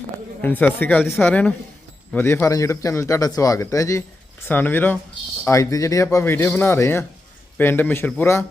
ਹਾਂਜੀ, ਸਤਿ ਸ਼੍ਰੀ ਅਕਾਲ ਜੀ ਸਾਰਿਆਂ ਨੂੰ। ਵਧੀਆ ਫਾਰਮ YouTube ਚੈਨਲ ਤੁਹਾਡਾ ਸਵਾਗਤ ਹੈ ਜੀ। ਕਿਸਾਨ ਵੀਰੋ, ਅੱਜ ਦੀ ਜਿਹੜੀ ਆਪਾਂ ਵੀਡੀਓ ਬਣਾ ਰਹੇ ਆ ਪਿੰਡ ਮਿਸ਼ਰਪੁਰਾ,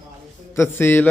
ਤਹਿਸੀਲ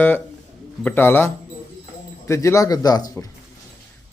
ਬਟਾਲਾ ਤੇ ਜ਼ਿਲ੍ਹਾ ਗੁਰਦਾਸਪੁਰ।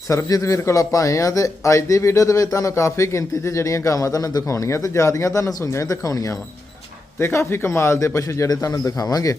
ਸਰਬਜੀਤ ਵੀਰ ਕੋਲ ਆਪਾਂ ਆਏ ਆ ਤੇ ਅੱਜ ਦੀ ਵੀਡੀਓ ਦੇ ਵਿੱਚ ਤੁਹਾਨੂੰ ਕਾਫੀ ਗਿਣਤੀ 'ਚ ਜਿਹੜੀਆਂ ਗਾਵਾਂ ਤੁਹਾਨੂੰ ਦਿਖਾਉਣੀਆਂ ਤੇ ਜਿਆਦੀਆਂ ਤੁਹਾਨੂੰ ਸੁਣੀਆਂ ਹੀ ਦਿਖਾਉਣੀਆਂ ਵਾ। ਤੇ ਕਾਫੀ ਕਮਾਲ ਦੇ ਪਸ਼ੂ ਜਿਹੜੇ ਤੁਹਾਨੂੰ ਦਿਖਾਵਾਂਗੇ।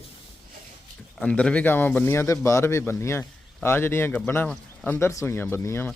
ਅੰਦਰ ਵੀ ਗਾਵਾਂ ਬੰਨੀਆਂ ਤੇ ਬਾਹਰ ਵੀ ਬੰਨੀਆਂ। ਆ ਜਿਹੜੀਆਂ ਗੱਬਣਾ ਵਾ, ਅੰਦਰ ਸੂਈਆਂ ਬੰਨੀਆਂ ਵਾ।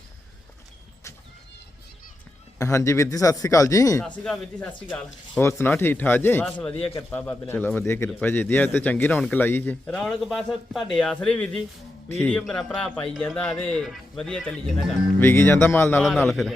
ਹਾਂਜੀ ਵੀਰ ਜੀ ਸਤਿ ਸ਼੍ਰੀ ਅਕਾਲ ਜੀ। ਸਤਿ ਸ਼੍ਰੀ ਅਕਾਲ ਵੀਰ ਜੀ ਸਤਿ ਸ਼੍ਰੀ ਅਕਾਲ। ਹੋਰ ਸੁਣਾ ਠੀਕ ਠਾਕ ਜੀ? ਬਸ ਵਧੀਆ ਕਿਰਪਾ ਬਾਬੇ ਨਾਲ। ਚਲੋ ਵਧੀਆ ਕਿਰਪਾ ਜੀ ਦੀ ਤੇ ਚੰਗੀ ਰੌਣਕ ਲਾਈ ਜੀ। ਰੌਣਕ ਬਸ ਤੁਹਾਡੇ ਆਸਰੇ ਵੀਰ ਜੀ ਵੀਡੀਓ ਮੇਰਾ ਭਰਾ ਪਾਈ ਜਾਂਦਾ ਤੇ ਵਧੀਆ ਚੱਲੀ ਜਾਂਦਾ ਕੰਮ। ਵਿਗੀ ਜਾਂਦਾ ਮਾਲ ਨਾਲੋਂ ਨਾਲ ਫਿਰ।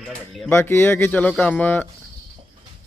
ਬਾਕੀ ਇਹ ਹੈ ਕਿ ਚਲੋ ਕੰਮ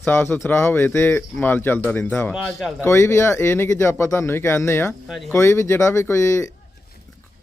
ਸਾਫ਼ ਸੁਥਰਾ ਹੋਵੇ ਤੇ ਮਾਲ ਚੱਲਦਾ ਰਹਿੰਦਾ ਵਾ। ਕੋਈ ਵੀ ਆ ਇਹ ਨਹੀਂ ਕਿ ਜੇ ਆਪਾਂ ਤੁਹਾਨੂੰ ਹੀ ਕਹਿੰਦੇ ਆ ਕੋਈ ਵੀ ਜਿਹੜਾ ਵੀ ਕੋਈ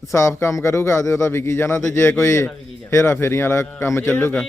ਸਾਫ਼ ਕੰਮ ਕਰੂਗਾ ਤੇ ਉਹਦਾ ਵਿਕੀ ਜਾਣਾ ਤੇ ਜੇ ਕੋਈ ਵਿਕੀ। ਹੇਰਾ ਫੇਰੀਆਂ ਵਾਲਾ ਕੰਮ ਚੱਲੂਗਾ।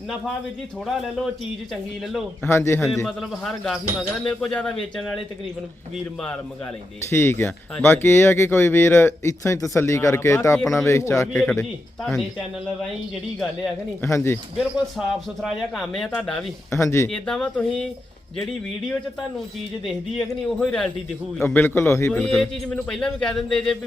ਨਫਾ ਵੀਰ ਜੀ ਥੋੜਾ ਲੈ ਲਓ ਚੀਜ਼ ਚੰਗੀ ਲੈ ਲਓ। ਹਾਂਜੀ ਹਾਂਜੀ। ਮਤਲਬ ਹਰ ਗਾਹਕ ਮੰਗਦਾ ਮੇਰੇ ਕੋਲ ਜ਼ਿਆਦਾ ਵੇਚਣ ਵਾਲੇ ਤਕਰੀਬਨ ਵੀਰ ਮਾਲ ਮੰਗਾ ਲੈਂਦੇ ਆ। ਠੀਕ ਆ। ਬਾਕੀ ਇਹ ਆ ਕਿ ਕੋਈ ਵੀਰ ਇੱਥੋਂ ਹੀ ਤਸੱਲੀ ਕਰਕੇ ਤਾਂ ਆਪਣਾ ਇੱਕ ਵੇਚ ਹੋਰ ਚਾਕ ਵੀ ਕੇ ਖੜੇ। ਤੁਹਾਡੇ ਚੈਨਲ ਰਾਹੀਂ ਜਿਹੜੀ ਗੱਲ ਹੈ ਕਿ ਨਹੀਂ ਹਾਂਜੀ। ਬਿਲਕੁਲ ਸਾਫ਼ ਸੁਥਰਾ ਜਿਹਾ ਕੰਮ ਹੈ ਤੁਹਾਡਾ ਵੀ। ਹਾਂਜੀ। ਇਦਾਂ ਵਾ ਤੁਸੀਂ ਜਿਹੜੀ ਵੀਡੀਓ 'ਚ ਤੁਹਾਨੂੰ ਚੀਜ਼ ਦਿਖਦੀ ਹੈ ਕਿ ਨਹੀਂ ਉਹੀ ਰਿਐਲਿਟੀ ਦਿਖੂਗੀ। ਬਿਲਕੁਲ ਉਹੀ ਤੁਸੀਂ ਬਿਲਕੁਲ। ਇਹ ਚੀਜ਼ ਮੈਨੂੰ ਪਹਿਲਾਂ ਵੀ ਕਹਿ ਦਿੰਦੇ ਜੇ ਵੀ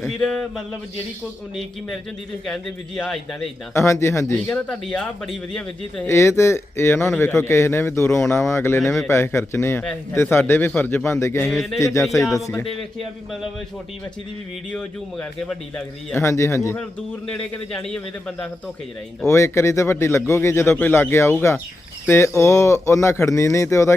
ਵੀਰ ਮਤਲਬ ਜਿਹੜੀ ਕੋਈ ਉਨੀਕੀ ਮਿਰਚ ਹੁੰਦੀ ਤੁਸੀਂ ਕਹਿੰਦੇ ਵੀਰ ਜੀ ਆ ਇਦਾਂ ਦੇ ਇਦਾਂ ਹਾਂਜੀ ਹਾਂਜੀ। ਠੀਕ ਹੈ ਨਾ ਤੁਹਾਡੀ ਆ ਬੜੀ ਵਧੀਆ ਵੀਰ ਜੀ ਤੁਸੀਂ ਇਹ ਤੇ ਇਹ ਨਾ ਹੁਣ ਵੇਖੋ ਕਿਸੇ ਨੇ ਵੀ ਦੂਰੋਂ ਆਉਣਾ ਵਾ ਅਗਲੇ ਨੇ ਵੀ ਪੈਸੇ ਖਰਚਣੇ ਆ। ਤੇ ਸਾਡੇ ਵੀ ਫਰਜ਼ ਬਣਦੇ ਕਿ ਅਸੀਂ ਵੀ ਚੀਜ਼ਾਂ ਸਹੀ ਦਸੀਏ। ਬੰਦੇ ਵੇਖਿਆ ਵੀ ਮਤਲਬ ਛੋਟੀ ਬੱਚੀ ਦੀ ਵੀ ਵੀਡੀਓ ਝੂਮ ਕਰਕੇ ਵੱਡੀ ਲੱਗਦੀ ਆ। ਹਾਂਜੀ ਹਾਂਜੀ। ਉਹ ਫਿਰ ਦੂਰ ਨੇੜੇ ਕਿਤੇ ਜਾਣੀ ਹੋਵੇ ਤੇ ਬੰਦਾ ਫਿਰ ਧੋਖੇ 'ਚ ਰਹਿ ਜਾਂਦਾ। ਉਹ ਇੱਕ ਵਾਰੀ ਤੇ ਵੱਡੀ ਲੱਗੋਗੀ ਜਦੋਂ ਕੋਈ ਲਾਗੇ ਆਊਗਾ। ਤੇ ਉਹ ਉਹਨਾਂ ਖੜਨੀ ਨਹੀਂ ਤੇ ਉਹਦਾ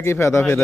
ਕੀ ਫਾਇਦਾ ਫਿਰ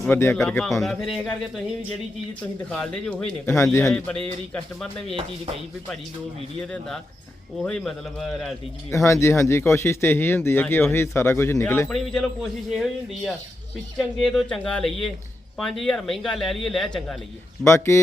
ਵੱਡੀਆਂ ਕਰਕੇ ਪਾਉਂਦੇ। ਫਿਰ ਇਹ ਕਰਕੇ ਤੁਸੀਂ ਵੀ ਜਿਹੜੀ ਚੀਜ਼ ਤੁਸੀਂ ਦਿਖਾਲਦੇ ਜੇ ਉਹੀ ਨਿਕਲਦੀ ਹਾਂਜੀ, ਹਾਂਜੀ। ਬੜੇ ਵਾਰੀ ਕਸਟਮਰ ਨੇ ਵੀ ਇਹ ਚੀਜ਼ ਕਹੀ ਵੀ ਭਾਜੀ ਜੋ ਵੀਡੀਓ ਦੇ ਹੁੰਦਾ ਉਹੀ ਮਤਲਬ ਰਿਐਲਿਟੀ 'ਚ ਵੀ ਹਾਂਜੀ ਹਾਂਜੀ ਕੋਸ਼ਿਸ਼ ਤੇ ਇਹੀ ਹੁੰਦੀ ਹੈ ਕਿ ਉਹੀ ਸਾਰਾ ਕੁਝ ਨਿਕਲੇ। ਆਪਣੀ ਵੀ ਚਲੋ ਕੋਸ਼ਿਸ਼ ਇਹੋ ਹੀ ਹੁੰਦੀ ਆ ਵੀ ਚੰਗੇ ਤੋਂ ਚੰਗਾ ਲਈਏ 5000 ਮਹਿੰਗਾ ਲੈ ਲਈਏ ਲੈ ਚੰਗਾ ਲਈਏ। ਬਾਕੀ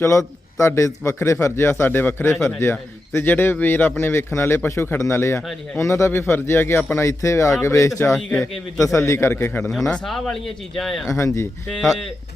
ਚਲੋ ਤੁਹਾਡੇ ਵੱਖਰੇ ਫਰਜ਼ ਆ ਸਾਡੇ ਵੱਖਰੇ ਫਰਜ਼ ਆ। ਤੇ ਜਿਹੜੇ ਵੀਰ ਆਪਣੇ ਵੇਖਣ ਵਾਲੇ ਪਸ਼ੂ ਖੜਨ ਵਾਲੇ ਆ ਹਾਂਜੀ, ਹਾਂਜੀ। ਉਹਨਾਂ ਦਾ ਵੀ ਫਰਜ਼ ਆ ਕਿ ਆਪਣਾ ਇੱਥੇ ਆ ਕੇ ਆਪਣੀ ਵੇਚ ਚਾਹ ਤਸੱਲੀ ਕਰਕੇ ਕੇ ਤਸੱਲੀ ਕਰਕੇ ਖੜਨ ਹਨਾ? ਸਾਹ ਵਾਲੀਆਂ ਚੀਜ਼ਾਂ ਆ। ਹਾਂਜੀ। ਤੇ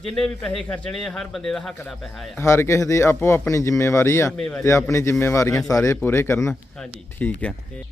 ਜਿੰਨੇ ਵੀ ਪੈਸੇ ਖਰਚਣੇ ਆ ਹਰ ਬੰਦੇ ਦਾ ਹੱਕ ਦਾ ਪੈਸਾ ਆ। ਹਰ ਕਿਸੇ ਦੀ ਆਪੋ ਆਪਣੀ ਜ਼ਿੰਮੇਵਾਰੀ ਆ ਜ਼ਿੰਮੇਵਾਰੀ ਤੇ ਆ। ਆਪਣੀ ਜ਼ਿੰਮੇਵਾਰੀਆਂ ਸਾਰੇ ਪੂਰੇ ਕਰਨ। ਹਾਂਜੀ। ਠੀਕ ਹੈ ਤੇ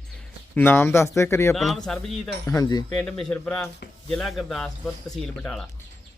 ਨਾਮ ਦੱਸ ਦੇ ਕਰੀ ਆਪਣਾ। ਨਾਮ ਸਰਬਜੀਤ। ਹਾਂਜੀ। ਪਿੰਡ ਮਿਸ਼ਰਪੁਰਾ ਜ਼ਿਲ੍ਹਾ ਗੁਰਦਾਸਪੁਰ ਤਹਿਸੀਲ ਬਟਾਲਾ।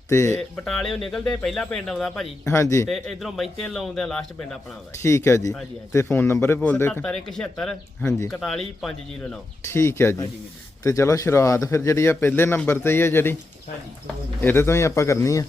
ਤੇ ਬਟਾਲਿਓ ਨਿਕਲਦੇ ਪਹਿਲਾ ਪਿੰਡ ਆਉਂਦਾ ਭਾਜੀ। ਹਾਂਜੀ। ਤੇ ਇਧਰੋਂ ਮੈਤੇ ਲਾਉਂਦੇ ਲਾਸਟ ਪਿੰਡ ਆਪਣਾ ਆਉਂਦਾ। ਠੀਕ ਹੈ ਜੀ। ਹਾਂਜੀ ਹਾਂਜੀ। ਤੇ ਫੋਨ ਨੰਬਰ ਵੀ ਬੋਲ ਦਿਓ 7176 ਹਾਂਜੀ। 41509 ਠੀਕ ਹੈ ਜੀ। ਤੇ ਚਲੋ ਸ਼ੁਰੂਆਤ ਫਿਰ ਜਿਹੜੀ ਆ ਪਹਿਲੇ ਨੰਬਰ ਤੇ ਹੀ ਹੈ ਜਿਹੜੀ। ਹਾਂਜੀ। ਇਹਦੇ ਤੋਂ ਹੀ ਆਪਾਂ ਕਰਨੀ ਆ।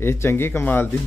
ਇਹ ਚੰਗੀ ਕਮਾਲ ਦੀ।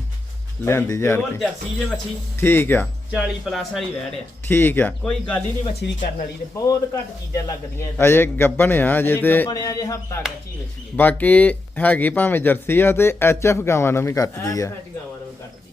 ਲਿਆਂਦੀ ਜਾ ਹੋਰ ਕੇ? ਜਰਸੀ ਜੇ ਮੱਛੀ। ਠੀਕ ਆ। 40 ਪਲੱਸ ਵਾਲੀ ਵੈੜ ਆ। ਠੀਕ ਆ। ਕੋਈ ਗੱਲ ਹੀ ਨਹੀਂ ਮੱਛੀ ਦੀ ਕਰਨ ਵਾਲੀ ਤੇ ਬਹੁਤ ਘੱਟ ਚੀਜ਼ਾਂ ਲੱਗਦੀਆਂ ਅਜੇ ਗੱਬਣ ਆ ਅਜੇ ਤੇ ਬਣਿਆ ਜੇ ਹਫਤਾ ਕੱਚੀ ਮੱਛੀ ਬਾਕੀ ਹੈਗੀ ਭਾਵੇਂ ਜਰਸੀ ਆ ਤੇ ਐਫ ਗਾਵਾਂ ਨੂੰ ਵੀ ਕੱਟਦੀ ਆ। ਘੱਟ ਗਾਵਾਂ ਨੂੰ ਕੱਟਦੀ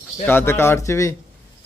ਫਿਰ ਕੱਦ ਕਾਠ ਚ ਵੀ।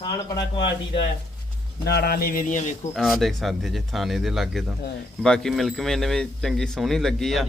ਥਾਣ ਬੜਾ ਕੁਆਲਿਟੀ ਦਾ ਆ। ਨਾੜਾਂ ਲੀਵੇ ਦੀਆਂ ਵੇਖੋ। ਆ ਦੇਖ ਸਕਦੇ ਜੇ ਥਾਣੇ ਦੇ ਲਾਗੇ ਤੋਂ। ਬਾਕੀ ਮਿਲਕ ਮੇਨ ਵੀ ਚੰਗੀ ਸੋਹਣੀ ਲੱਗੀ ਆ।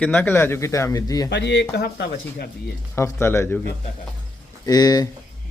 ਕਿੰਨਾ ਕੁ ਲੈ ਜਾਊਗੀ ਟਾਈਮ ਵੀਰ ਜੀ ਭਾਜੀ ਇੱਕ ਹਫਤਾ ਮੱਛੀ ਕਰਦੀ ਹੈ। ਹਫਤਾ ਲੈ ਜਾਊਗੀ ਹਫਤਾ ਕਰ। ਇਹ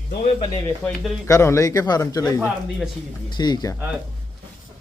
ਦੋਵੇਂ ਬੰਨੇ ਵੇਖੋ ਇੱਧਰ ਵੀ ਘਰੋਂ ਲਈ ਕੇ ਫਾਰਮ ਚ ਲਈ ਜੀ? ਫਾਰਮ ਦੀ ਮੱਛੀ ਦਿੱਤੀ ਹੈ। ਠੀਕ ਆ ਆ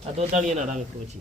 ਆ ਦੁੱਧ ਵਾਲੀਆਂ ਨਾੜਾਂ ਵੇਖੋ ਮੱਛੀ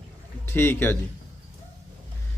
ਠੀਕ ਆ ਜੀ।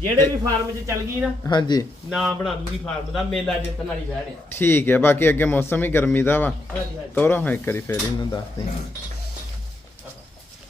ਜਿਹੜੇ ਵੀ ਫਾਰਮ 'ਚ ਚੱਲ ਗਈ ਨਾ ਹਾਂਜੀ। ਨਾਮ ਬਣਾ ਦੂਗੀ ਫਾਰਮ ਦਾ ਮੇਲਾ ਜਿੱਤਣ ਵਾਲੀ ਵੈੜ ਆ ਠੀਕ ਹੈ ਬਾਕੀ ਅੱਗੇ ਮੌਸਮ ਵੀ ਗਰਮੀ ਦਾ ਵਾ। ਹਾਂਜੀ ਹਾਂਜੀ। ਤੋਰੋ ਹਾਂ ਇੱਕ ਵਾਰੀ ਫੇਰ ਇਹਨੂੰ ਦੱਸਦੇ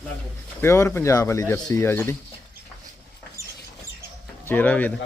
ਲਾਗੋ ਪਿਓਰ ਪੰਜਾਬ ਵਾਲੀ ਜਰਸੀ ਆ ਜਿਹੜੀ। ਚਿਹਰਾ ਵੀਰ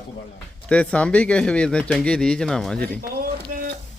ਤੇ ਸਾਂਭੀ ਕਿਸੇ ਵੀਰ ਨੇ? ਚੰਗੀ ਰੀਝ ਨਾ ਵਾ ਜਿਹੜੀ। ਬਹੁਤ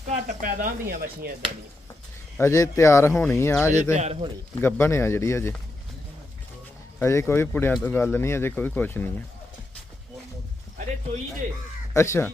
ਘੱਟ ਪੈਦਾ ਹੁੰਦੀਆਂ ਮੱਛੀਆਂ ਇਦਾਂ ਦੀਆਂ। ਅਜੇ ਤਿਆਰ ਹੋਣੀ ਆ ਅਜੇ ਤੇ ਗੱਬਣ ਆ ਜਿਹੜੀ ਅਜੇ। ਅਜੇ ਕੋਈ ਪੁੜਿਆਂ ਤੋਂ ਗੱਲ ਨਹੀਂ ਅਜੇ ਕੋਈ ਕੁਛ ਨਹੀਂ ਆ। ਅਰੇ ਚੋਈ ਜੇ। ਅੱਛਾ।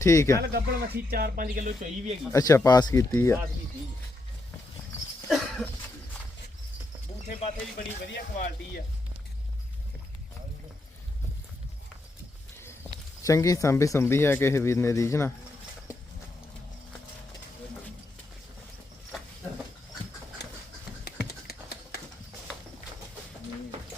ਠੀਕ ਹੈ ਕੱਲ ਗੱਬਣ ਮੱਛੀ 4-5 ਕਿਲੋ ਚੋਈ ਵੀ ਹੈਗੀ। ਅੱਛਾ ਪਾਸ ਕੀਤੀ ਆ। ਪਾਸ ਕੀਤੀ। ਬੂਥੇ ਬਾਥੇ ਦੀ ਬੜੀ ਵਧੀਆ ਕੁਆਲਿਟੀ ਆ। ਚੰਗੀ ਸੰਭੀ ਸੰਭੀ ਆ ਕਿਸੇ ਵੀਰ ਨੇ ਰੀਝ ਨਾ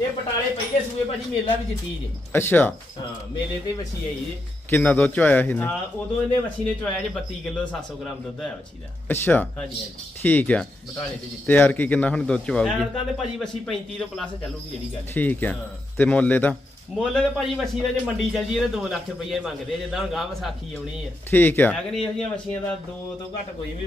ਇਹ ਬਟਾਲੇ ਪਹਿਲੇ ਸੂਏ ਭਾਜੀ ਮੇਲਾ ਵੀ ਜਿੱਤੀ ਜੇ। ਅੱਛਾ। ਹਾਂ ਮੇਲੇ ਤੇ ਮੱਛੀ ਆਈ ਜੇ। ਕਿੰਨਾ ਦੁੱਧ ਚ ਆਇਆ ਇਹਨੇ? ਹਾਂ ਉਦੋਂ ਇਹਨੇ ਮੱਛੀ ਨੇ ਚੋਇਆ ਜੇ 32 ਕਿਲੋ 700 ਗ੍ਰਾਮ ਦੁੱਧ ਆਇਆ ਮੱਛੀ ਦਾ। ਅੱਛਾ। ਹਾਂਜੀ ਹਾਂਜੀ। ਠੀਕ ਆ। ਬਟਾਲੇ ਤੇ ਜਿੱਤੀ। ਤੇ ਯਾਰ ਕੀ ਕਿੰਨਾ ਹੁਣ ਦੁੱਧ ਚ ਆਊਗੀ ਐਨਕਾਂ ਦੇ ਭਾਜੀ ਮੱਛੀ 35 ਤੋਂ ਪਲੱਸ ਚੱਲੂਗੀ ਜਿਹੜੀ ਗੱਲ। ਹੈ। ਠੀਕ ਆ। ਹਾਂ। ਤੇ ਮੁੱਲ ਇਹਦਾ? ਮੁੱਲ ਤੇ ਭਾਜੀ ਮੱਛੀ ਦਾ ਜੇ ਮੰਡੀ ਚੱਲ ਜੀ ਇਹਦੇ 2 ਲੱਖ ਰੁਪਏ ਮੰਗਦੇ ਜਿੱਦਾਂ ਹੁਣ ਗਾਹ ਵਿਸਾਖੀ ਆਉਣੀ ਹੈ ਠੀਕ ਆ। ਮੈਂ ਕਹਿੰਦੀ ਇਹੋ ਜਿਹੀਆਂ ਮੱਛੀਆਂ ਦਾ 2 ਤੋਂ ਘੱਟ ਕੋਈ ਵੀ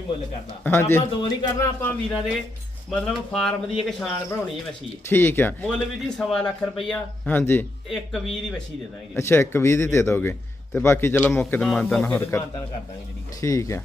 ਮੁੱਲ ਕਰਦਾ। ਹਾਂਜੀ। ਆਪਾਂ ਦੋ ਨਹੀਂ ਕਰਨਾ ਆਪਾਂ ਵੀਰਾਂ ਦੇ ਮਤਲਬ ਫਾਰਮ ਦੀ ਇੱਕ ਸ਼ਾਨ ਬਣਾਉਣੀ ਹੈ ਵਸੀ ਠੀਕ ਆ। ਮੁੱਲ ਵੀ ਜੀ ਸਵਾ ਲੱਖ ਰੁਪਈਆ। ਹਾਂਜੀ। ਇੱਕ 20 ਦੀ ਵਸੀ ਦੇ ਦਾਂਗੇ। ਅੱਛਾ ਇੱਕ 20 ਦੀ ਦੇ ਦੋਗੇ। ਤੇ ਬਾਕੀ ਚਲੋ ਮੌਕੇ ਤੇ ਮਾਨਤਾ ਨਾ ਹੋਰ ਕਰ ਮਾਨਤਾਨ ਕਰ ਦਾਂਗੇ ਜਿਹੜੀ ਗੱਲ। ਠੀਕ ਆ।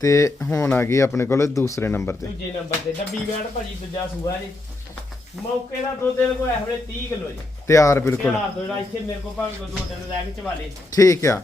ਤੇ ਹੁਣ ਆ ਗਈ ਆਪਣੇ ਕੋਲ ਦੂਸਰੇ ਨੰਬਰ ਤੇ। ਦੂਜੇ ਨੰਬਰ ਤੇ ਡੱਬੀ ਵੈੜ ਭਾਜੀ ਦੂਜਾ ਸੂਆ ਜੀ। ਮੌਕੇ ਦਾ ਦੁੱਧ ਦੇ ਕੋਲ ਐਵਰੇ 30 ਕਿਲੋ ਜੀ। ਤਿਆਰ ਬਿਲਕੁਲ। ਤਿਆਰ ਦੋ ਜਿਹੜਾ ਇੱਥੇ ਮੇਰੇ ਕੋਲ ਭਾਵੇਂ ਕੋਈ ਦੋ ਦਿਨ ਲੈ ਕੇ ਚਵਾਲੇ ਠੀਕ ਆ।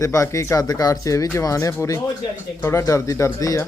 ਤੇ ਬਾਕੀ ਕੱਦ ਕਾਠ ਚ ਇਹ ਵੀ ਜਵਾਨ ਆ ਪੂਰੀ। ਬਹੁਤ ਜ਼ਿਆਦਾ ਚੰਗੀ। ਥੋੜਾ ਡਰਦੀ ਡਰਦੀ ਆ।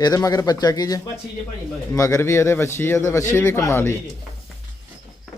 ਇਹਦੇ ਮਗਰ ਬੱਚਾ ਕੀ ਜੇ? ਬੱਚੀ ਜੇ ਭਾਜੀ ਮਗਰ। ਮਗਰ ਵੀ ਇਹਦੇ ਵੱਛੀ ਆ ਤੇ ਵੱਛੀ ਵੀ ਕਮਾਲ।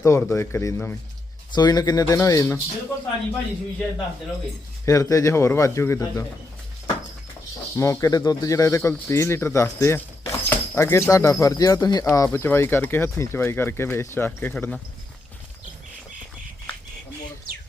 ਤੋਰ ਦੋ ਇੱਕ ਰੀ ਇਹਨੂੰ ਵੀ। ਸੂਈ ਨੂੰ ਕਿੰਨੇ ਦਿਨ ਹੋਏ ਇਹਨੂੰ? ਬਿਲਕੁਲ ਤਾਜੀ ਭਾਜੀ ਸੂਈ ਜੇ 10 ਦਿਨ ਹੋ ਗਏ। ਜੀ। ਫਿਰ ਤੇ ਜੇ ਹੋਰ ਵਾਜੂਗੇ ਦੁੱਧ। ਮੌਕੇ ਤੇ ਦੁੱਧ ਜਿਹੜਾ ਇਹਦੇ ਕੋਲ 30 ਲੀਟਰ ਦੱਸਦੇ ਆ। ਅੱਗੇ ਤੁਹਾਡਾ ਫਰਜ਼ ਆ ਤੁਸੀਂ ਆਪ ਚਵਾਈ ਕਰਕੇ ਹੱਥੀਂ ਚਵਾਈ ਕਰਕੇ ਵੇਚ ਚਾਕ ਕੇ ਖੜਨਾ।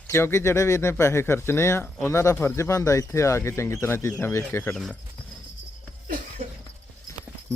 ਕਿਉਂਕਿ ਜਿਹੜੇ ਵੀਰ ਨੇ ਪੈਸੇ ਖਰਚਨੇ ਆ ਉਹਨਾਂ ਦਾ ਫਰਜ਼ ਬਣਦਾ ਇੱਥੇ ਆ ਕੇ ਚੰਗੀ ਤਰ੍ਹਾਂ ਚੀਜ਼ਾਂ ਵੇਖ ਕੇ ਖੜਨ ਦਾ।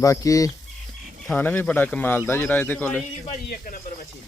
ਬਾਕੀ ਥਾਣਾ ਵੀ ਬੜਾ ਕਮਾਲ ਦਾ ਜਿਹੜਾ ਇਹਦੇ ਕੋਲ। ਚਵਾਈ ਵੀ ਭਾਜੀ ਇੱਕ ਨੰਬਰ ਬੱਚੀ।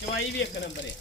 ਚਵਾਈ ਵੀ ਇੱਕ ਨੰਬਰ ਹੈ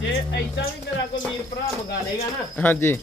ਜੇ ਐਦਾਂ ਵੀ ਮੇਰਾ ਕੋਈ ਵੀਰ ਭਰਾ ਮੰਗਾ ਲੇਗਾ ਨਾ ਹਾਂਜੀ।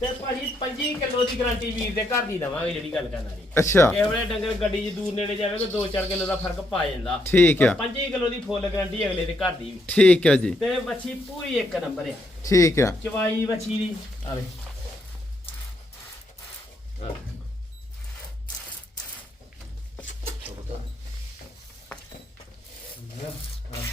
ਤੇ ਭਾਜੀ 25 ਕਿਲੋ ਦੀ ਗਾਰੰਟੀ ਵੀਰ ਦੇ ਘਰ ਦੀ ਦਵਾਂਗੇ ਜਿਹੜੀ ਗੱਲ ਕਰਨ ਵਾਲੀ। ਅੱਛਾ। ਇਹ ਵੇਲੇ ਡੰਗਰ ਗੱਡੀ 'ਚ ਦੂਰ ਨੇੜੇ ਜਾਵੇ ਕੋਈ 2-4 ਕਿਲੋ ਦਾ ਫ਼ਰਕ ਪਾ ਜਾਂਦਾ। ਠੀਕ ਆ। 25 ਕਿਲੋ ਦੀ ਫੁੱਲ ਗਾਰੰਟੀ ਅਗਲੇ ਦੇ ਘਰ ਦੀ ਵੀ। ਠੀਕ ਆ ਜੀ। ਤੇ ਬੱਚੀ ਪੂਰੀ ਇੱਕ ਨੰਬਰ ਹੈ ਠੀਕ ਆ। ਚਵਾਈ ਬੱਚੀ ਦੀ। ਆਵੇ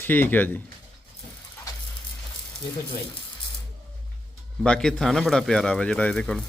ਠੀਕ ਆ ਜੀ। ਦੇਖੋ ਚਵਾਈ ਬਾਕੀ ਥਾਣਾ ਬੜਾ ਪਿਆਰਾ ਵਾ ਜਿਹੜਾ ਇਹਦੇ ਕੋਲ।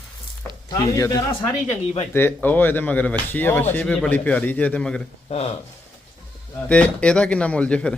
ਥਾਲੀ ਠੀਕ ਹੈ ਤੇ- ਪਿਆਰਾ ਸਾਰੀ ਚੰਗੀ ਭਾਈ ਤੇ ਉਹ ਇਹਦੇ ਮਗਰ ਵੱਛੀ ਆ ਉਹ ਵੱਛੀ ਵੱਛੀ ਵੀ ਬੜੀ ਮਗਰ। ਪਿਆਰੀ ਜੇ ਇਹਦੇ ਮਗਰ। ਹਾਂ। ਤੇ ਇਹਦਾ ਕਿੰਨਾ ਮੁੱਲ ਜੇ ਫਿਰ?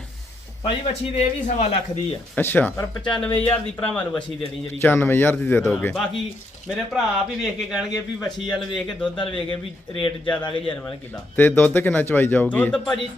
ਭਾਜੀ ਬੱਚੀ ਦੇ ਇਹ ਵੀ ਸਵਾ ਲੱਖ ਦੀ ਆ। ਅੱਛਾ। ਪਰ 95000 ਦੀ ਭਰਾਵਾਂ ਨੂੰ ਵਛੀ ਦੇਣੀ ਜਿਹੜੀ। 94000 ਦੀ ਦੇ ਹਾਂ, ਦੋਗੇ। ਬਾਕੀ ਮੇਰੇ ਭਰਾ ਆਪ ਹੀ ਵੇਖ ਕੇ ਕਹਿਣਗੇ ਵੀ ਵਛੀ ਵਾਲ ਵੇਖ ਕੇ ਦੁੱਧ ਵਾਲ ਵੇਖ ਕੇ ਵੀ ਰੇਟ ਜ਼ਿਆਦਾ ਕਿ ਜਨਮਨ ਕਿਦਾ। ਤੇ ਦੁੱਧ ਕਿੰਨਾ ਚਵਾਈ ਜਾਊਗੀ? ਦੁੱਧ ਭਾਜੀ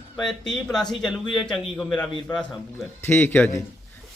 30 ਪਲੱਸ ਹੀ ਚੱਲੂਗੀ ਜੇ ਚੰਗੀ ਕੋ ਮੇਰਾ ਵੀਰ ਭਰਾ ਸੰਭੂਗਾ। ਠੀਕ ਹੈ ਜੀ।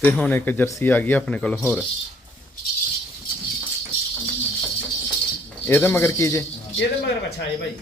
ਤੇ ਹੁਣ ਇੱਕ ਜਰਸੀ ਆ ਗਈ ਆਪਣੇ ਕੋਲ ਹੋਰ। ਇਹਦੇ ਮਗਰ ਕੀ ਜੇ? ਇਹਦੇ ਮਗਰ ਬੱਚਾ ਜੇ ਭਾਜੀ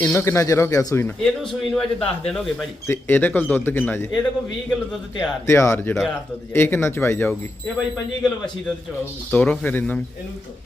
ਇਹਨੂੰ ਕਿੰਨਾ ਚਿਰ ਹੋ ਗਿਆ ਸੂਈ ਨੂੰ? ਇਹਨੂੰ ਸੂਈ ਨੂੰ ਅੱਜ 10 ਦਿਨ ਹੋ ਗਏ ਭਾਜੀ ਤੇ ਇਹਦੇ ਕੋਲ ਦੁੱਧ ਕਿੰਨਾ ਜੇ? ਇਹਦੇ ਕੋਲ 20 ਕਿਲੋ ਦੁੱਧ ਤਿਆਰ ਜੀ ਤਿਆਰ ਜਿਹੜਾ। ਤਿਆਰ ਦੁੱਧ ਜਿਹੜਾ। ਇਹ ਕਿੰਨਾ ਚਵਾਈ ਜਾਊਗੀ? ਇਹ ਭਾਜੀ 25 ਕਿਲੋ ਵਛੀ ਦੁੱਧ ਚਵਾਉਗੀ ਤੋਰੋ ਫਿਰ ਇਹਨਾਂ ਵੀ। ਇਹਨੂੰ ਵੀ ਤੋਰ।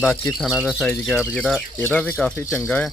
ਬਾਕੀ ਥਣਾ ਦਾ ਸਾਈਜ਼ ਗੈਪ ਜਿਹੜਾ ਇਹਦਾ ਵੀ ਕਾਫੀ ਚੰਗਾ ਹੈ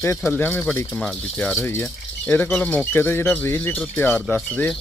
ਤੇ ਥੱਲਿਆਂ ਵੀ ਬੜੀ ਕਮਾਲ ਦੀ ਤਿਆਰ ਹੋਈ ਹੈ ਇਹਦੇ ਕੋਲ ਮੌਕੇ ਤੇ ਜਿਹੜਾ 20 ਲੀਟਰ ਤਿਆਰ ਦੱਸਦੇ ਆ।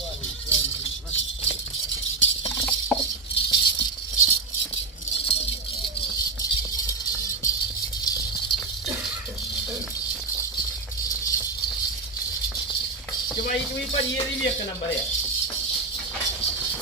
ਚਵਾਈ ਚੁਈ ਭਾਜੀ ਇਹਦੀ ਵੀ ਇੱਕ ਨੰਬਰ ਆ।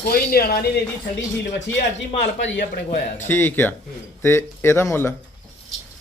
ਕੋਈ ਨਿਆਣਾ ਨਹੀਂ ਲੈਂਦੀ ਠੰਡੀ ਫੀਲ ਵਛੀ ਅੱਜ ਹੀ ਮਾਲ ਭਾਜੀ ਆਪਣੇ ਕੋ ਆਇਆ। ਠੀਕ ਆ। ਤੇ ਇਹਦਾ ਮੁੱਲ?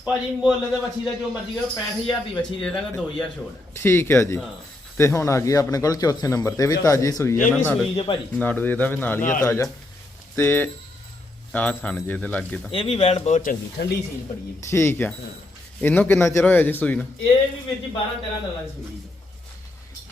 ਭਾਜੀ ਮੁੱਲ ਦੇ ਵਛੀ ਦਾ ਜੋ ਮਰਜ਼ੀ ਕਰੋ 65000 ਦੀ ਵਛੀ ਦੇ ਦਾਂਗਾ 2000 ਛੋੜ ਠੀਕ ਹੈ ਜੀ। ਹਾਂ। ਤੇ ਹੁਣ ਆ ਗਈ ਆਪਣੇ ਕੋਲ ਚੌਥੇ ਨੰਬਰ ਤੇ ਵੀ ਤਾਜੀ ਸੂਈ ਹੈ ਇਹ ਨਾ ਵੀ ਨਾਲ ਸੂਈ ਜੇ ਭਾਜੀ। ਨਾੜੂ ਇਹਦਾ ਵੀ ਨਾਲ ਹੀ ਹੈ ਹੀ। ਤਾਜ਼ਾ। ਤੇ ਆਹ ਥਣ ਜੇ ਇਹਦੇ ਲੱਗੇ ਤਾਂ। ਇਹ ਵੀ ਵੈਣ ਬਹੁਤ ਚੰਗੀ ਠੰਡੀ ਸੀਲ ਬੜੀ ਹੈ। ਠੀਕ ਆ ਇਹਨੂੰ ਕਿੰਨਾ ਚਿਰ ਹੋਇਆ ਜੀ ਸੂਈ ਨੂੰ? ਇਹ ਵੀ ਵਿੱਚ 12 13 ਦਿਨਾਂ ਦੀ ਸੂਈ ਜੀ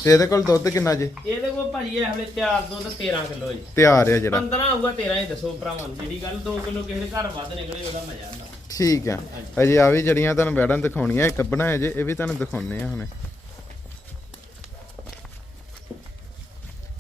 ਤੇ ਇਹਦੇ ਕੋਲ ਦੁੱਧ ਕਿੰਨਾ ਜੇ? ਇਹਦੇ ਕੋਲ ਭਾਜੀ ਇਹ ਹਲੇ ਤਿਆਰ ਦੁੱਧ 13 ਕਿਲੋ ਜੀ। ਤਿਆਰ ਆ ਜਿਹੜਾ। 15 ਆਊਗਾ 13 ਹੀ ਦੱਸੋ ਭਰਾਵਾਂ ਨੂੰ। ਜਿਹੜੀ ਗੱਲ 2 ਕਿਲੋ ਕਿਸੇ ਦੇ ਘਰ ਵੱਧ ਨਿਕਲੇ ਉਹਦਾ ਮਜ਼ਾ ਆਉਂਦਾ। ਠੀਕ ਆ। ਅਜੇ ਆ ਵੀ ਜੜੀਆਂ ਤੁਹਾਨੂੰ ਬੈੜਾਂ ਦਿਖਾਉਣੀਆਂ ਇਹ ਕੱਢਣਾ ਹੈ ਜੇ ਇਹ ਵੀ ਤੁਹਾਨੂੰ ਦਿਖਾਉਣੇ ਆ ਹੁਣੇ।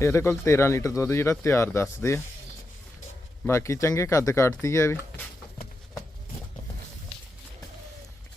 ਇਹਦੇ ਕੋਲ 13 ਲੀਟਰ ਦੁੱਧ ਜਿਹੜਾ ਤਿਆਰ ਦੱਸਦੇ ਆ। ਬਾਕੀ ਚੰਗੇ ਕੱਦ ਕੱਟਦੀ ਆ ਇਹ ਵੀ।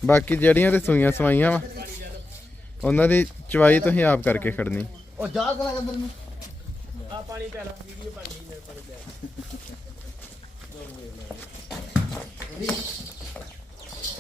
ਬਾਕੀ ਜਿਹੜੀਆਂ ਤੇ ਸੂਈਆਂ ਸਵਾਈਆਂ ਵਾ ਉਹਨਾਂ ਦੀ ਚਵਾਈ ਤੁਸੀਂ ਆਪ ਕਰਕੇ ਖੜਨੀ। ਉਹ ਜਾ ਕਰਾ ਅੰਦਰ ਨੂੰ। ਆ ਪਾਣੀ ਪੈ ਲਾ ਵੀਡੀਓ ਬਣ ਗਈ ਮੇਰੇ ਪਾਣੀ ਪੈ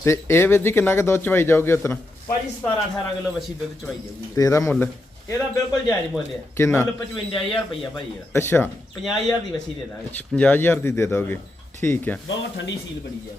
ਤੇ ਇਹ ਵੀਰ ਜੀ ਕਿੰਨਾ ਕੁ ਦੁੱਧ ਚਵਾਈ ਜਾਊਗੀ ਉਤਨਾ ਭਾਜੀ 17 18 ਕਿਲੋ ਵਛੀ ਦੁੱਧ ਚਵਾਈ ਜਾਊਗੀ। ਤੇ ਇਹਦਾ ਮੁੱਲ? ਇਹਦਾ ਬਿਲਕੁਲ ਜਾਇਜ਼ ਮੁੱਲ ਹੈ ਕਿੰਨਾ? ਮੁੱਲ 55000 ਰੁਪਈਆ ਭਾਜੀ ਇਹਦਾ। ਅੱਛਾ। 50000 ਦੀ ਵਛੀ ਦੇ ਦਾਂਗੇ। 50000 ਦੀ ਦੇ ਦੋਗੇ। ਠੀਕ ਆ। ਬਹੁਤ ਠੰਡੀ ਸੀਲ ਬੜੀ ਹੈ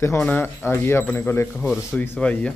ਤੇ ਹੁਣ ਆ ਗਈ ਆਪਣੇ ਕੋਲ ਇੱਕ ਹੋਰ ਸੂਈ ਸਵਾਈ ਆ।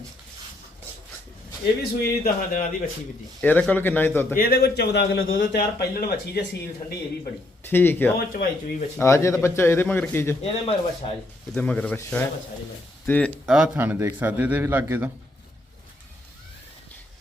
ਇਹ ਵੀ ਸੂਈ 10 ਦਿਨਾਂ ਦੀ ਵਛੀ ਵਿੱਦੀ। ਇਹਦੇ ਕੋਲ ਕਿੰਨਾ ਹੀ ਦੁੱਧ? ਇਹਦੇ ਕੋਲ 14 ਕਿਲੋ ਦੁੱਧ ਤਿਆਰ ਪਹਿਲਣ ਵਛੀ ਜੇ ਸੀਲ ਠੰਡੀ ਇਹ ਵੀ ਬੜੀ। ਠੀਕ ਆ। ਬਹੁਤ ਚਵਾਈ ਚੁਈ ਵਛੀ ਆ ਜੇ ਤਾਂ ਬੱਚਾ ਇਹਦੇ ਮਗਰ ਕੀ ਜੇ? ਇਹਦੇ ਮਗਰ ਵਛਾ ਜੀ। ਇਹਦੇ ਮਗਰ ਹੈ। ਵਛਾ ਮਗਰ। ਤੇ ਆਹ ਥਣ ਦੇਖ ਸਕਦੇ ਇਹਦੇ ਵੀ ਲੱਗੇ ਤਾਂ।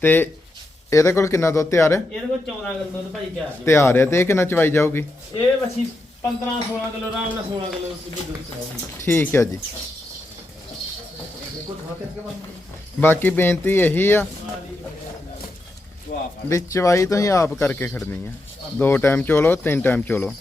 ਤੇ ਇਹਦੇ ਕੋਲ ਕਿੰਨਾ ਦੁੱਧ ਤਿਆਰ ਹੈ? ਇਹਦੇ ਕੋਲ 14 ਕਿਲੋ ਦੁੱਧ ਭਾਜੀ ਤਿਆਰ ਤਿਆਰ ਹੈ ਤੇ ਇਹ ਕਿੰਨਾ ਚਵਾਈ ਜਾਊਗੀ? ਇਹ ਵਛੀ 15 16 ਕਿਲੋ ਆਰਾਮ ਨਾਲ 16 ਕਿਲੋ ਦੁੱਧ ਚਵਾਉਗੀ ਠੀਕ ਹੈ ਜੀ। ਬਾਕੀ ਬੇਨਤੀ ਇਹੀ ਆ ਵਾਹ ਵਿੱਚ ਚਵਾਈ ਤੁਸੀਂ ਆਪ ਕਰਕੇ ਖੜਨੀ ਆ। ਦੋ ਟਾਈਮ ਚੋਲੋ, ਤਿੰਨ ਟਾਈਮ ਚੋਲੋ।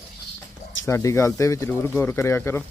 ਸਾਡੀ ਗੱਲ ਤੇ ਵੀ ਜ਼ਰੂਰ ਗੌਰ ਕਰਿਆ ਕਰੋ।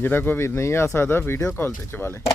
ਜਿਹੜਾ ਕੋਈ ਵੀਰ ਨਹੀਂ ਆ ਸਕਦਾ ਵੀਡੀਓ ਕਾਲ ਤੇ ਚਵਾ ਲੇ।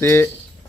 ਤੇ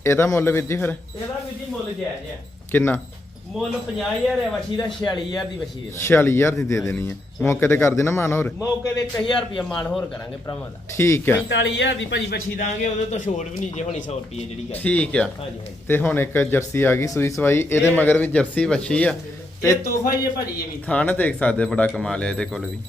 ਇਹਦਾ ਮੁੱਲ ਵੀਰ ਜੀ ਫਿਰ? ਇਹਦਾ ਵੀ ਜੀ ਮੁੱਲ ਜਾਇਜ਼ ਹੈ ਕਿੰਨਾ? ਮੁੱਲ 50000 ਹੈ ਵਛੀ ਦਾ 46000 ਦੀ ਵਛੀ ਦਾ 46000 ਦੀ ਦੇ ਦੇਣੀ ਹੈ ਮੌਕੇ ਤੇ ਕਰ ਦੇਣਾ ਮਾਨ ਹੋਰ? ਮੌਕੇ ਤੇ 1000 ਰੁਪਏ ਮਾਨ ਹੋਰ ਕਰਾਂਗੇ ਭਰਾਵਾਂ ਦਾ। ਠੀਕ ਹੈ 45000 ਦੀ ਭਾਜੀ ਵਛੀ ਦਾਂਗੇ ਉਹਦੇ ਤੋਂ ਛੋੜ ਵੀ ਨਹੀਂ ਜੇ ਹੋਣੀ 100 ਰੁਪਏ ਜਿਹੜੀ ਗੱਲ। ਠੀਕ ਆ। ਹਾਂਜੀ ਹਾਂਜੀ। ਤੇ ਹੁਣ ਇੱਕ ਜਰਸੀ ਆ ਗਈ ਸੂਈ ਸਵਾਈ ਇਹਦੇ ਮਗਰ ਵੀ ਜਰਸੀ ਵੱਛੀ ਆ। ਤੇ ਤੋਹਫਾ ਹੀ ਹੈ ਭਾਜੀ ਇਹ ਵੀ। ਥਾਣ ਦੇਖ ਸਕਦੇ ਬੜਾ ਕਮਾਲ ਹੈ ਇਹਦੇ ਕੋਲ ਵੀ।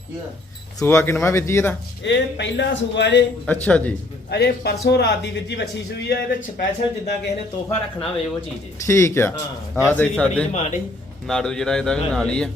ਸੂਆ ਕਿਨਵਾ ਵੀਰ ਜੀ ਇਹਦਾ? ਇਹ ਪਹਿਲਾ ਸੂਆ ਜੇ। ਅੱਛਾ ਜੀ। ਅਜੇ ਪਰਸੋਂ ਰਾਤ ਦੀ ਵਿੱਜੀ ਵੱਛੀ ਸੂਈ ਆ ਇਹਦੇ ਸਪੈਸ਼ਲ ਜਿੱਦਾਂ ਕਿਸੇ ਨੇ ਤੋਹਫਾ ਰੱਖਣਾ ਹੋਵੇ ਉਹ ਚੀਜ਼ ਹੈ ਠੀਕ ਆ। ਆ ਦੇਖ ਸਕਦੇ। ਨਾੜੂ ਜਿਹੜਾ ਇਹਦਾ ਵੀ ਨਾਲ ਹੀ ਆ।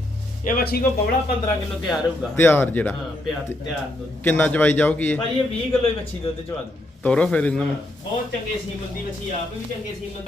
ਇਹ ਵੱਛੀ ਕੋ ਬਵੜਾ 15 ਕਿਲੋ ਤਿਆਰ ਹੋਊਗਾ। ਤਿਆਰ ਜਿਹੜਾ। ਹਾਂ ਪਿਆਰ ਤਿਆਰ ਕਿੰਨਾ ਚਵਾਈ ਜਾਊਗੀ ਇਹ? ਭਾਜੀ ਇਹ 20 ਕਿਲੋ ਹੀ ਵੱਛੀ ਦੁੱਧ ਚਵਾ ਦੂਗੀ ਤੋਰੋ ਫਿਰ ਇਹਨਾਂ। ਨੂੰ ਬਹੁਤ ਚੰਗੇ ਸੀਮਨ ਦੀ ਵੱਛੀ ਆਪ ਵੀ ਚੰਗੇ ਸੀਮਨ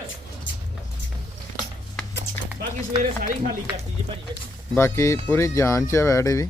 ਬਾਕੀ ਸਵੇਰੇ ਸਾਰੀ ਖਾਲੀ ਕਰਤੀ ਜੀ ਭਾਜੀ ਵੱਛੀ ਬਾਕੀ ਪੂਰੀ ਜਾਨ ਚ ਹੈ ਵੈੜੇ ਵੀ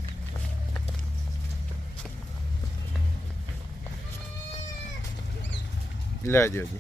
ਲੈ ਜਿਓ ਜੀ।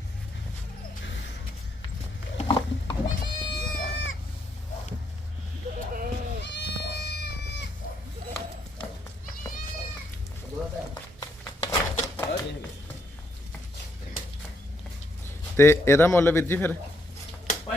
ਤੇ ਇਹਦਾ ਮੁੱਲ ਵੀਰ ਜੀ ਫਿਰ?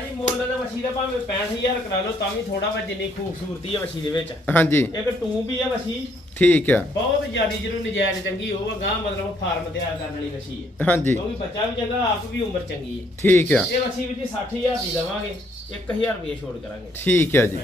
ਭਾਜੀ ਮੁੱਲ ਦਾ ਵੱਛੀ ਦਾ ਭਾਵੇਂ 65000 ਕਰਾ ਲਓ ਤਾਂ ਵੀ ਥੋੜਾ ਵਾ ਜਿੰਨੀ ਖੂਬਸੂਰਤੀ ਹੈ ਵੱਛੀ ਦੇ ਵਿੱਚ। ਹਾਂਜੀ। ਇੱਕ ਟੂਬ ਵੀ ਹੈ ਵੱਛੀ ਠੀਕ ਆ। ਬਹੁਤ ਜ਼ਿਆਦੀ ਜਿਹਨੂੰ ਨਜਾਇਜ਼ ਚੰਗੀ ਉਹ ਅਗਾਹ ਮਤਲਬ ਫਾਰਮ ਤਿਆਰ ਕਰਨ ਵਾਲੀ ਵੱਛੀ ਹੈ ਹਾਂਜੀ। ਕਿਉਂਕਿ ਬੱਚਾ ਵੀ ਚੰਗਾ ਆਪ ਵੀ ਉਮਰ ਚੰਗੀ ਹੈ ਠੀਕ ਆ। ਇਹ ਵੱਛੀ ਵੀ ਜੀ 60000 ਦੀ ਦਵਾਂਗੇ 1000 ਰੁਪਏ ਛੋੜ ਕਰਾਂਗੇ। ਠੀਕ ਆ ਜੀ।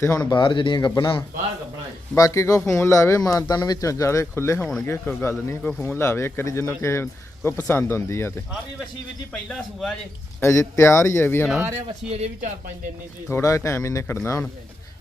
ਤੇ ਹੁਣ ਬਾਹਰ ਜਿਹੜੀਆਂ ਗੱਬਣਾ ਵਾ? ਬਾਹਰ ਕੱਪਣਾ ਜੀ। ਬਾਕੀ ਕੋ ਫੋਨ ਲਾਵੇ ਮਾਨਤਨ ਵਿੱਚੋਂ ਜਾਲੇ ਖੁੱਲੇ ਹੋਣਗੇ ਕੋਈ ਗੱਲ ਨਹੀਂ ਕੋਈ ਫੋਨ ਲਾਵੇ ਇੱਕ ਵਾਰੀ ਜਿਹਨੂੰ ਕਿਸੇ ਕੋ ਪਸੰਦ ਆਉਂਦੀ ਆ ਤੇ। ਆ ਵੀ ਵੱਛੀ ਵੀ ਜੀ ਪਹਿਲਾ ਸੂਆ ਜੇ। ਅਜੇ ਤਿਆਰ ਹੀ ਹੈ ਵੀ ਹਨਾ। ਯਾਰ ਇਹ ਵੱਛੀ ਅਜੇ ਵੀ 4-5 ਦਿਨ ਨਹੀਂ ਤੁਸੀਂ। ਥੋੜਾ ਟਾਈਮ ਇਹਨੇ ਖੜਨਾ ਹੁਣ।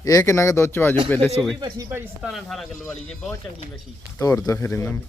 ਇਹ ਕਿੰਨਾ ਕੁ ਦੁੱਧ ਚ ਵਾਜੂ ਪਹਿਲੇ ਇਹ ਵੀ ਸੂਏ? ਵੱਛੀ ਭਾਜੀ 17 18 ਕਿਲੋ ਵਾਲੀ ਜੇ ਬਹੁਤ ਚੰਗੀ ਵੱਛੀ ਤੋਰ ਦੋ ਫਿਰ ਇਹਨਾਂ ਨੂੰ।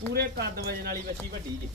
ਪੂਰੇ ਕੱਦ ਵਜਨ ਵਾਲੀ ਵੱਛੀ ਵੱਡੀ ਜੇ।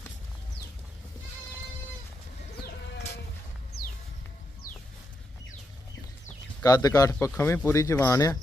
ਕੱਦ ਕਾਠ ਪੱਖੋਂ ਵੀ ਪੂਰੀ ਜਵਾਨ ਆ।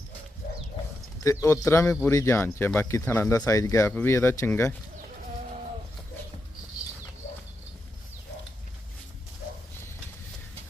ਤੇ ਉਤਰਾ ਵੀ ਪੂਰੀ ਜਾਨ ਚ ਆ ਬਾਕੀ ਥਣਾਂ ਦਾ ਸਾਈਜ਼ ਗੈਪ ਵੀ ਇਹਦਾ ਚੰਗਾ ਹੈ।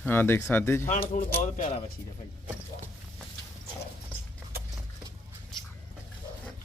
ਹਾਂ ਦੇਖ ਸਕਦੇ ਜੀ। ਖਾਣ ਥੂਣ ਬਹੁਤ ਪਿਆਰਾ ਵੱਛੀ ਦਾ ਭਾਜੀ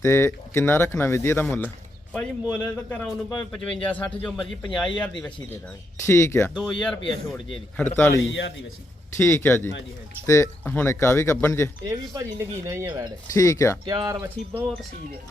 ਤੇ ਕਿੰਨਾ ਰੱਖਣਾ ਵਿਧੀ ਇਹਦਾ ਮੁੱਲ? ਭਾਜੀ ਮੁੱਲ ਤਾਂ ਕਰਾਉਣ ਨੂੰ ਭਾਵੇਂ 55 60 ਜੋ ਮਰਜ਼ੀ 50000 ਦੀ ਵੱਛੀ ਦੇ ਦਾਂਗੇ। ਠੀਕ ਆ। 2000 ਰੁਪਿਆ ਛੋੜ ਜੇ ਦੀ 48 48000 ਦੀ ਵੱਛੀ ਠੀਕ ਆ ਜੀ। ਹਾਂਜੀ ਹਾਂਜੀ। ਤੇ ਹੁਣ ਇੱਕ ਆ ਵੀ ਗੱਬਣ ਜੇ। ਇਹ ਵੀ ਭਾਜੀ ਨਗੀਨਾ ਹੀ ਹੈ ਵੈੜ। ਠੀਕ ਆ। ਤਿਆਰ ਵੱਛੀ ਬਹੁਤ ਸੀਲ ਹੈ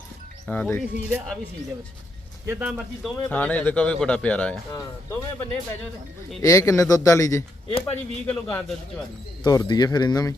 ਹਾਂ ਉਹ ਵੀ ਦੇਖ। ਸੀਲ ਹੈ ਆ ਵੀ ਸੀਲ ਹੈ ਵੱਛੀ। ਜਿੱਦਾਂ ਮਰਜ਼ੀ ਦੋਵੇਂ ਖਾਣੇ ਬੰਨੇ ਇਹਦੇ ਕੋ ਵੀ ਬੜਾ ਪਿਆਰਾ ਆ। ਹਾਂ ਦੋਵੇਂ ਬੰਨੇ ਬਹਿ ਜਾਓ ਤੇ ਇਹ ਕਿੰਨੇ ਦੁੱਧ ਵਾਲੀ ਜੇ? ਇਹ ਭਾਜੀ 20 ਕਿਲੋ ਗਾਂ ਦੁੱਧ ਚਵਾ ਦੂੰ ਤੋਰ ਦਈਏ ਫਿਰ ਇਹਨਾਂ ਵੀ।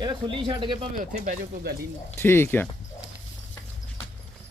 ਇਹ ਖੁੱਲੀ ਛੱਡ ਕੇ ਭਾਵੇਂ ਉੱਥੇ ਬਹਿ ਜਾਓ ਕੋਈ ਗੱਲ ਹੀ ਨਹੀਂ। ਠੀਕ ਆ।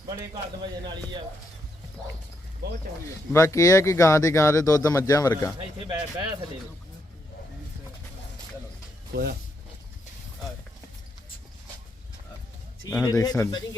ਬੜੇ ਕੱਦ ਵਜਨ ਵਾਲੀ ਆ। ਬਹੁਤ ਚੰਗੀ ਹੈ ਬਾਕੀ ਇਹ ਹੈ ਕਿ ਗਾਂ ਦੀ ਗਾਂ ਦੇ ਦੁੱਧ ਮੱਝਾਂ ਵਰਗਾ। ਇੱਥੇ ਬਹਿ ਬਹਿ ਥੱਲੇ ਨੂੰ। ਹੋਇਆ ਸੀ ਆਹ ਦੇਖ ਸਕਦੇ।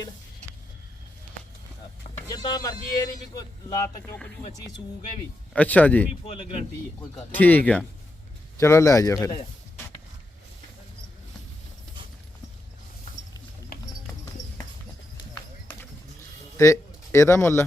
ਜਿੱਦਾਂ ਮਰਜ਼ੀ ਇਹ ਨਹੀਂ ਵੀ ਕੋਈ ਲੱਤ ਚੁੱਕ ਜੂ ਬੱਚੀ ਸੂ ਕੇ ਵੀ। ਅੱਛਾ ਜੀ। ਵੀ ਫੁੱਲ ਗਰੰਟੀ ਹੈ। ਕੋਈ ਗੱਲ ਠੀਕ ਆ। ਚਲੋ ਲੈ ਜਾ ਫਿਰ। ਤੇ ਇਹਦਾ ਮੁੱਲ?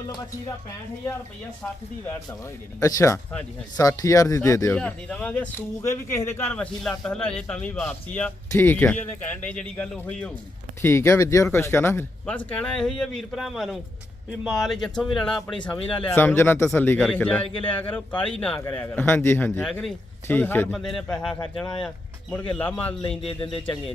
ਮੁੱਲ ਬੱਚੀ ਦਾ 65000 ਰੁਪਇਆ 60 ਦੀ ਵੈਟ ਦਵਾਂਗੇ ਜਿਹੜੀ। ਅੱਛਾ। ਹਾਂਜੀ ਹਾਂਜੀ। 60000 ਦੀ ਦੇ 60,000 ਦਿਓਗੇ ਦੀ ਦਵਾਂਗੇ। ਸੂ ਕੇ ਵੀ ਕਿਸੇ ਦੇ ਘਰ ਵਸੀ ਲੱਤ ਹਲਾ ਜੇ ਤਾਂ ਵੀ ਵਾਪਸੀ ਆ। ਠੀਕ ਹੈ। ਵੀਡੀਓ ਦੇ ਕਹਿਣ ਦੇ ਜਿਹੜੀ ਗੱਲ ਉਹੀ ਹੋਊਗੀ। ਠੀਕ ਹੈ ਵਿਦਿਆ ਹੋਰ ਕੁਝ ਕਹਿਣਾ ਫਿਰ? ਬਸ ਕਹਿਣਾ ਇਹੋ ਹੀ ਵੀਰ ਭਰਾਵਾਂ ਨੂੰ ਵੀ ਮਾਲ ਜਿੱਥੋਂ ਵੀ ਲੈਣਾ ਆਪਣੀ ਸਮਝ ਨਾਲ ਲਿਆ ਸਮਝਣਾ ਤਸੱਲੀ ਕਰਕੇ ਲਿਆ ਕਰੋ ਕਾਲੀ ਨਾ ਕਰਿਆ ਕਰੋ। ਹਾਂਜੀ ਹਾਂਜੀ। ਹੈ ਕਿ ਨਹੀਂ? ਠੀਕ ਕਿਉਂਕਿ ਹੈ ਹਰ ਜੀ। ਬੰਦੇ ਨੇ ਪੈਸਾ ਖਰਚਣਾ ਆ। ਮੁੜ ਕੇ ਲਾ ਮਾਲ ਲੈਂਦੇ ਦਿੰਦੇ ਚੰਗੇ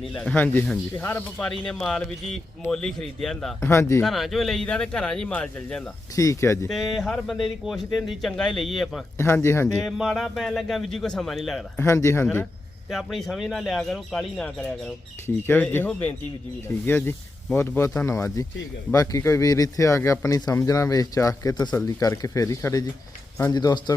ਨਹੀਂ ਲੱਗਦੇ। ਹਾਂਜੀ ਹਾਂਜੀ। ਵੀ ਹਰ ਵਪਾਰੀ ਨੇ ਮਾਲ ਵੀ ਜੀ ਮੁੱਲ ਹੀ ਖਰੀਦਿਆ ਹੁੰਦਾ। ਹਾਂਜੀ। ਘਰਾਂ ਚੋਂ ਹੀ ਲਈਦਾ ਤੇ ਘਰਾਂ 'ਚ ਹੀ ਮਾਲ ਚੱਲ ਜਾਂਦਾ। ਠੀਕ ਹੈ ਜੀ। ਤੇ ਹਰ ਬੰਦੇ ਦੀ ਕੋਸ਼ਿਸ਼ ਤੇ ਹੁੰਦੀ ਚੰਗਾ ਹੀ ਲਈਏ ਆਪਾਂ। ਹਾਂਜੀ ਹਾਂਜੀ। ਤੇ ਮਾੜਾ ਪੈਣ ਲੱਗਾ ਵੀ ਜੀ ਕੋਈ ਸਮਾਂ ਨਹੀਂ ਲੱਗਦਾ। ਹਾਂਜੀ ਹਾਂਜੀ। ਹੈਨਾ? ਤੇ ਆਪਣੀ ਸਮਝ ਨਾਲ ਲਿਆ ਕਰੋ ਕਾਲੀ ਨਾ ਕਰਿਆ ਕਰੋ। ਠੀਕ ਹੈ ਤੇ ਜੀ। ਇਹੋ ਬੇਨਤੀ ਵੀ ਜੀ ਵੀਰ ਠੀਕ ਹੈ ਜੀ। ਬਹੁਤ ਬਹੁਤ ਧੰਨਵਾਦ ਜੀ। ਠੀਕ ਹੈ। ਬਾਕੀ ਕੋਈ ਵੀਰ ਇੱਥੇ ਆ ਕੇ ਆਪਣੀ ਸਮਝਣਾ ਵੇਚ ਚਾਖ ਕੇ ਤਸੱਲੀ ਕਰਕੇ ਫੇਰ ਹੀ ਖੜੇ ਜੀ। ਹਾਂਜੀ ਦੋਸਤੋ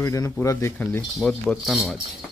ਵੀਡੀਓ ਨੂੰ ਪੂਰਾ ਦੇਖਣ ਲਈ ਬਹੁਤ ਬਹੁਤ ਧੰਨਵਾਦ ਜੀ।